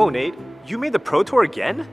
Whoa, Nate, you made the Pro Tour again?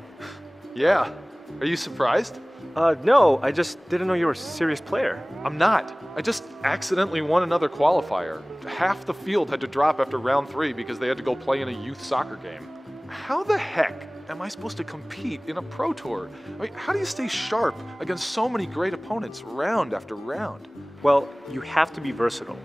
Yeah. Are you surprised? Uh, no, I just didn't know you were a serious player. I'm not. I just accidentally won another qualifier. Half the field had to drop after round three because they had to go play in a youth soccer game. How the heck am I supposed to compete in a pro tour? I mean, how do you stay sharp against so many great opponents round after round? Well, you have to be versatile.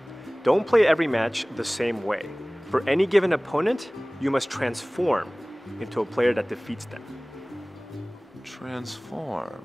Don't play every match the same way. For any given opponent, you must transform into a player that defeats them. Transform.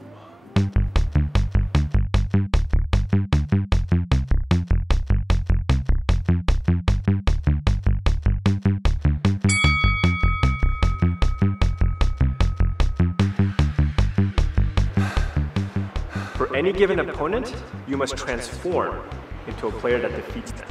For any given opponent, you must transform into a player that defeats them.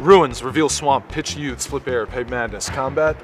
Ruins, Reveal Swamp, Pitch Youth, Flip Air, Pay Madness, Combat.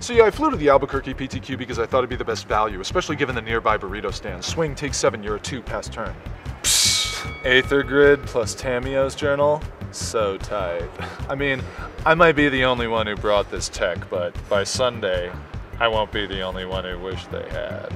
So yeah, I flew to the Albuquerque PTQ because I thought it'd be the best value, especially given the nearby burrito stand. Swing, take seven, you're a two, pass turn. Psst, Aether Grid plus Tamiyo's journal, so tight. I mean, I might be the only one who brought this tech, but by Sunday, I won't be the only one who wished they had.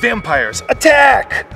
Vampires, attack!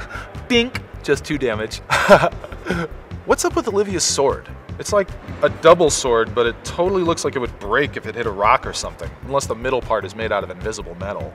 Bink, just two damage. What's up with Olivia's sword? It's like a double sword, but it totally looks like it would break if it hit a rock or something, unless the middle part is made out of invisible metal.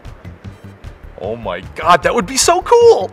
Oh my god, that would be so cool!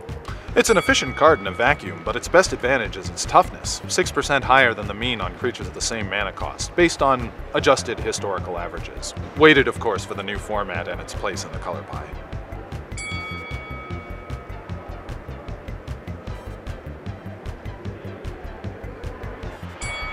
It's an efficient card in a vacuum, but its best advantage is its toughness, 6% higher than the mean on creatures of the same mana cost, based on adjusted historical averages. Weighted, of course, for the new format and its place in the color pie.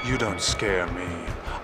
You don't scare me.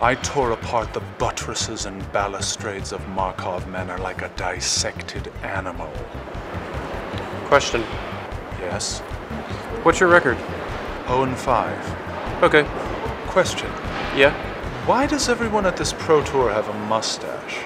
I tore apart the buttresses and balustrades of Markov Manor like a dissected animal. Question. Yes? What's your record? 0 and 5. Okay. Question. Yeah? Why does everyone at this Pro Tour have a mustache?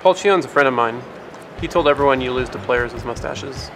Paul Cheon's a friend of mine. He told everyone you lose to players with mustaches.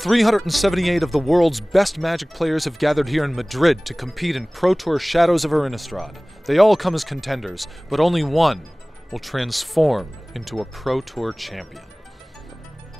Three hundred and seventy-eight of the world's best Magic players have gathered here in Madrid to compete in Pro Tour Shadows of Innistrad. They all come as contenders, but only one will transform into a Pro Tour champion.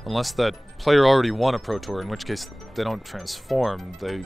Unless that player already won a Pro Tour, in which case they don't transform, they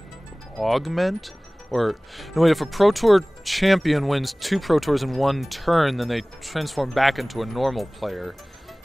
augment? Or, no, wait, if a Pro Tour champion wins two Pro Tours in one turn, then they transform back into a normal player.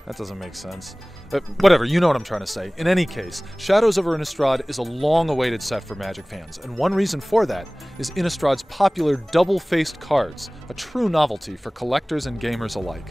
That doesn't make sense. But whatever, you know what I'm trying to say. In any case, Shadows over Innistrad is a long-awaited set for Magic fans, and one reason for that is Innistrad's popular double-faced cards, a true novelty for collectors and gamers alike.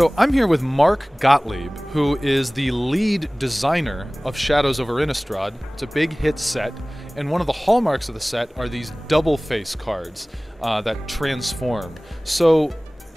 So I'm here with Mark Gottlieb, who is the lead designer of Shadows over Innistrad. It's a big hit set, and one of the hallmarks of the set are these double face cards uh, that transform. So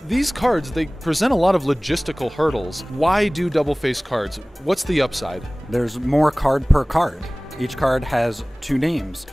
these cards they present a lot of logistical hurdles. Why do double face cards? What's the upside? There's more card per card. Each card has two names,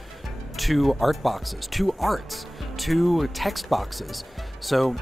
two art boxes, two arts, two text boxes. So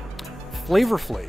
flavorfully,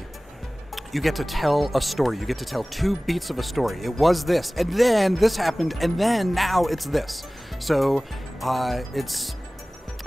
you get to tell a story. You get to tell two beats of a story. It was this, and then this happened, and then now it's this. So uh, it's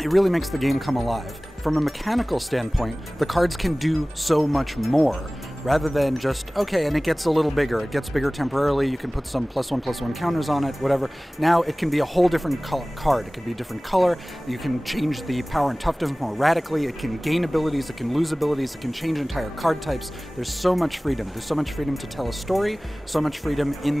it really makes the game come alive. From a mechanical standpoint, the cards can do so much more rather than just okay and it gets a little bigger. It gets bigger temporarily. You can put some plus one plus one counters on it whatever. Now it can be a whole different card. It can be a different color. You can change the power and toughness more radically. It can gain abilities. It can lose abilities. It can change entire card types. There's so much freedom. There's so much freedom to tell a story. So much freedom in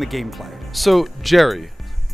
the gameplay. So, Jerry,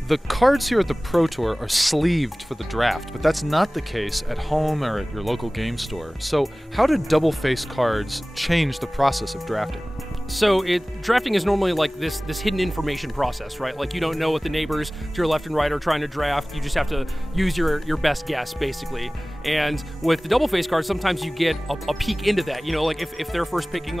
The cards here at the Pro Tour are sleeved for the draft, but that's not the case at home or at your local game store. So, how did double face cards change the process of drafting? So it drafting is normally like this this hidden information process, right? Like you don't know what the neighbors to your left and right are trying to draft. You just have to use your your best guess, basically. And with the double face card, sometimes you get a, a peek into that. You know, like if, if they're first picking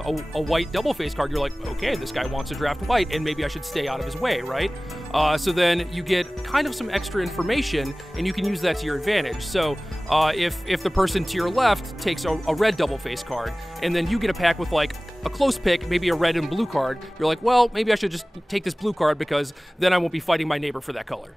a, a, white double face card, you're like, okay, this guy wants to draft white, and maybe I should stay out of his way, right? Uh, so then you get kind of some extra information, and you can use that to your advantage. So uh, if if the person to your left takes a, a red double face card, and then you get a pack with like a close pick, maybe a red and blue card, you're like, well, maybe I should just take this blue card because then I won't be fighting my neighbor for that color.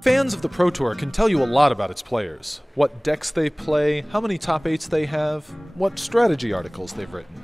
Fans of the Pro Tour can tell you a lot about its players what decks they play, how many top eights they have, what strategy articles they've written.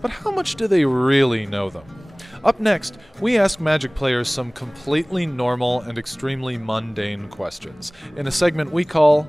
But how much do they really know them? Up next, we ask Magic players some completely normal and extremely mundane questions in a segment we call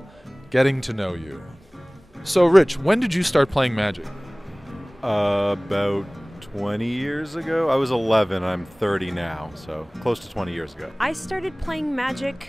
Getting to Know You. So, Rich, when did you start playing Magic? Uh, about 20 years ago. I was 11. I'm 30 now, so close to 20 years ago. I started playing Magic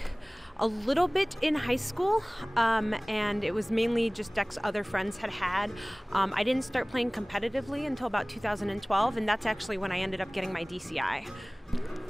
a little bit in high school, um, and it was mainly just decks other friends had had. Um, I didn't start playing competitively until about 2012, and that's actually when I ended up getting my DCI.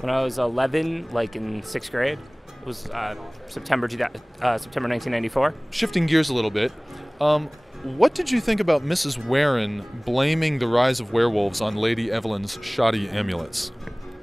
When I was 11, like in sixth grade, it was uh, September, uh, September 1994. Shifting gears a little bit, um, what did you think about Mrs. Warren blaming the rise of werewolves on Lady Evelyn's shoddy amulets?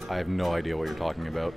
I have no idea what you're talking about.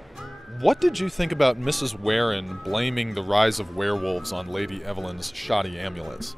What did you think about Mrs. Warren blaming the rise of werewolves on Lady Evelyn's shoddy amulets?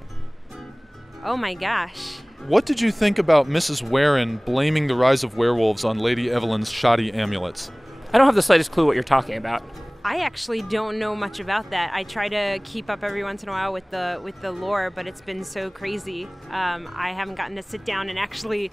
Oh my gosh. What did you think about Mrs. Warren blaming the rise of werewolves on Lady Evelyn's shoddy amulets? I don't have the slightest clue what you're talking about. I actually don't know much about that. I try to keep up every once in a while with the with the lore, but it's been so crazy. Um, I haven't gotten to sit down and actually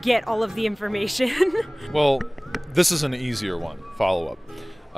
get all of the information. well, this is an easier one. Follow up.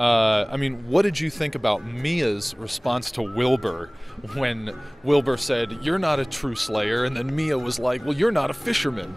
Uh, I mean, what did you think about Mia's response to Wilbur when Wilbur said, You're not a true slayer? And then Mia was like, Well, you're not a fisherman.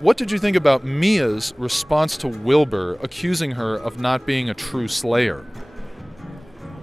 What did you think about Mia's response to Wilbur accusing her of not being a true slayer?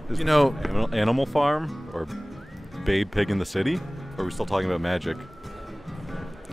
Is you know, Animal, Animal Farm or Babe Pig in the City? Or are we still talking about magic?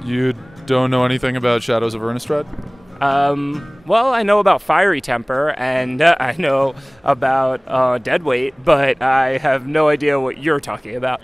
You don't know anything about Shadows of Innistrad? Um, well, I know about Fiery Temper and uh, I know about uh, Deadweight, but I have no idea what you're talking about.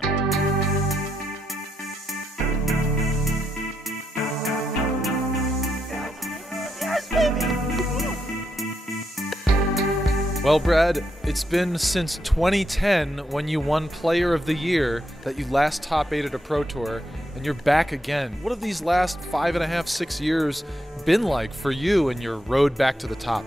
Well, Brad, it's been since 2010 when you won Player of the Year that you last top eight at a Pro Tour, and you're back again. What have these last five and a half, six years been like for you and your road back to the top?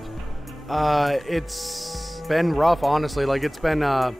Uh, it's been rough, honestly. Like it's been, uh,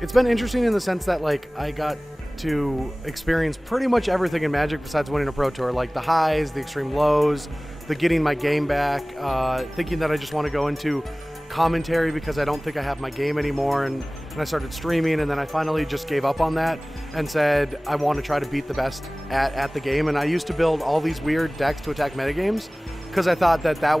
it's been interesting in the sense that like I got to experience pretty much everything in Magic besides winning a Pro Tour, like the highs, the extreme lows, the getting my game back, uh, thinking that I just want to go into commentary because I don't think I have my game anymore. And, and I started streaming, and then I finally just gave up on that and said I want to try to beat the best at, at the game. And I used to build all these weird decks to attack metagames because I thought that that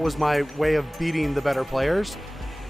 was my way of beating the better players.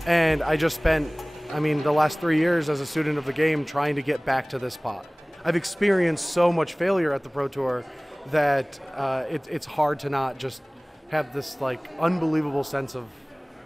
And I just spent, I mean, the last three years as a student of the game trying to get back to this spot. I've experienced so much failure at the Pro Tour that uh, it, it's hard to not just have this like unbelievable sense of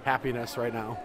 happiness right now.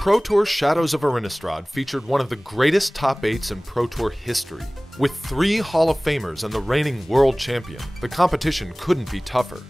Pro Tour Shadows of Innistrad featured one of the greatest top 8s in Pro Tour history. With three Hall of Famers and the reigning world champion, the competition couldn't be tougher.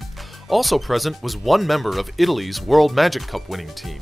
Also present was one member of Italy's World Magic Cup winning team.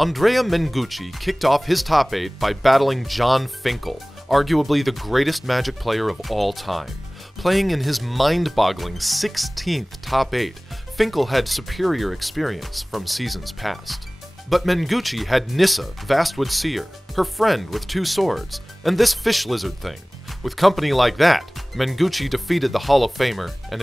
Andrea Mengucci kicked off his top 8 by battling Jon Finkel, arguably the greatest Magic player of all time. Playing in his mind boggling 16th top 8, Finkel had superior experience from seasons past. But Mengucci had Nissa, Vastwood Seer, her friend with two swords, and this fish lizard thing. With company like that, Mengucci defeated the Hall of Famer and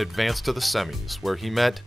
advanced to the semis, where he met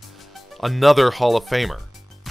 another Hall of Famer.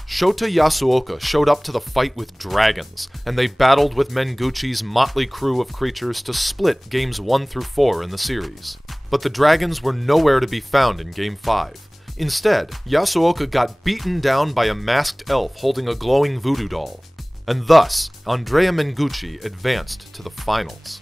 Shota Yasuoka showed up to the fight with dragons, and they battled with Mengucci's motley crew of creatures to split games 1 through 4 in the series. But the dragons were nowhere to be found in Game 5. Instead, Yasuoka got beaten down by a masked elf holding a glowing voodoo doll. And thus, Andrea Mengucci advanced to the finals.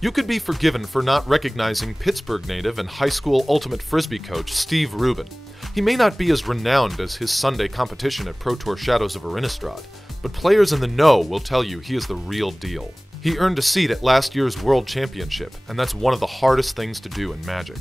You could be forgiven for not recognizing Pittsburgh native and high school ultimate frisbee coach Steve Rubin. He may not be as renowned as his Sunday competition at Pro Tour Shadows of Innistrad, but players in the know will tell you he is the real deal. He earned a seat at last year's World Championship, and that's one of the hardest things to do in Magic.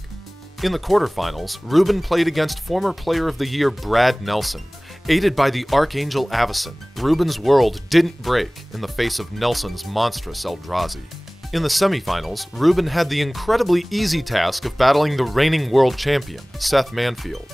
In the quarterfinals, Rubin played against former Player of the Year Brad Nelson. Aided by the Archangel Avacyn, Rubin's world didn't break in the face of Nelson's monstrous Eldrazi. In the semifinals, Rubin had the incredibly easy task of battling the reigning world champion, Seth Manfield.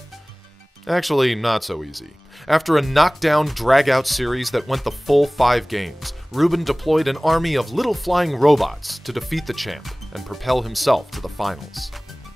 Actually, not so easy. After a knockdown, drag-out series that went the full five games, Rubin deployed an army of little flying robots to defeat the champ and propel himself to the finals.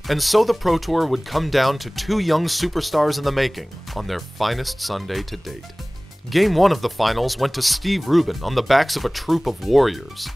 And so the Pro Tour would come down to two young superstars in the making on their finest Sunday to date. Game 1 of the finals went to Steve Rubin on the backs of a troop of warriors.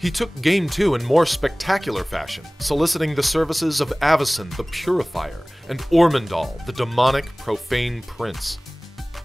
He took Game 2 in more spectacular fashion, soliciting the services of Avacyn the Purifier and Ormendahl the demonic profane prince.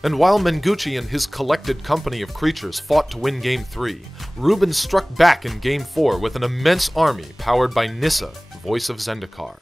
And while Mengucci and his collected company of creatures fought to win Game 3, Rubin struck back in Game 4 with an immense army powered by Nissa, voice of Zendikar.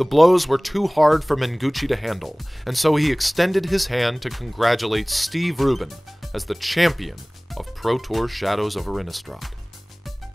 The blows were too hard for Mengucci to handle, and so he extended his hand to congratulate Steve Rubin as the champion of Pro Tour Shadows over Innistrad.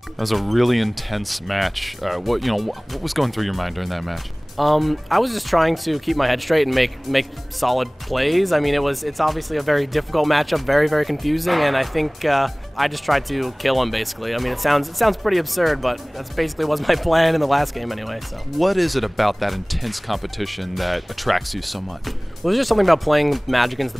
That was a really intense match. Uh, what you know, what was going through your mind during that match? Um, I was just trying to keep my head straight and make make solid plays. I mean, it was it's obviously a very difficult matchup, very very confusing, and I think uh, I just tried to kill him basically. I mean, it sounds it sounds pretty absurd, but that's basically was my plan in the last game anyway. So. What is it about that intense competition that attracts you so much? Well, there's just something about playing Magic against the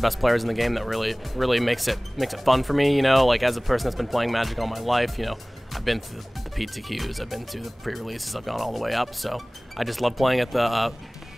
best players in the game that really really makes it makes it fun for me. You know, like as a person that's been playing Magic all my life, you know. I've been through the PTQs, I've been through the pre-releases, I've gone all the way up. So I just love playing at the uh,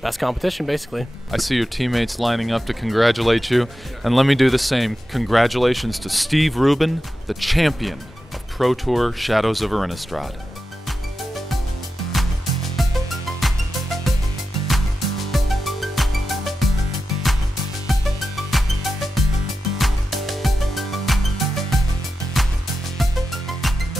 best competition, basically. I see your teammates lining up to congratulate you, and let me do the same. Congratulations to Steve Rubin, the champion of Pro Tour Shadows of Innistrad.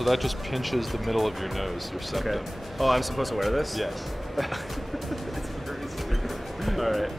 So that just pinches the middle of your nose, your septum. Okay. Oh, I'm supposed to wear this? Yes. All right.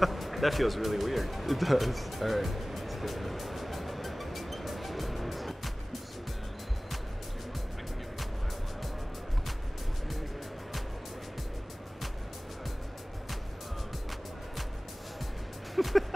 that feels really weird. It does. All right.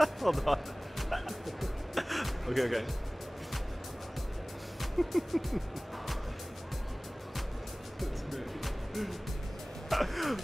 Hold on. okay, okay.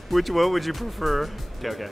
Which one would you prefer? Okay, okay.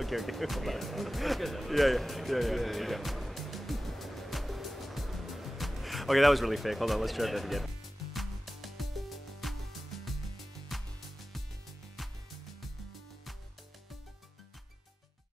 okay, okay. Hold on. Yeah, yeah, yeah, yeah, yeah. Okay, that was really fake. Hold on, let's try that again.